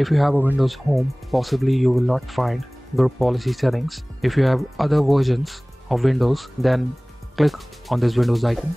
If you have a Windows Home, possibly you will not find group policy settings. If you have other versions of Windows, then click on this Windows icon.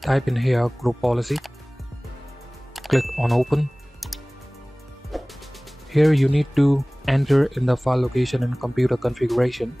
Type in here group policy. Click on open. Here you need to enter in the file location and computer configuration.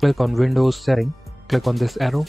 Click on Windows setting. Click on this arrow.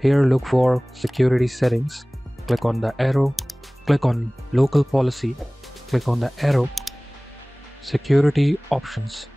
Here look for security settings. Click on the arrow. Click on local policy. Click on the arrow. Security options.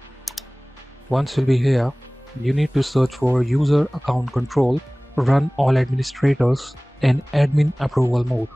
Once you'll be here, you need to search for user account control. Run all administrators in admin approval mode.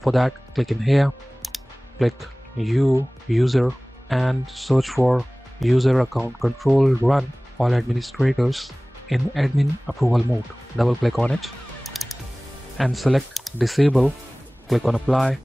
For that, click in here. Click U user and search for user account control run all administrators in admin approval mode. Double click on it and select disable. Click on apply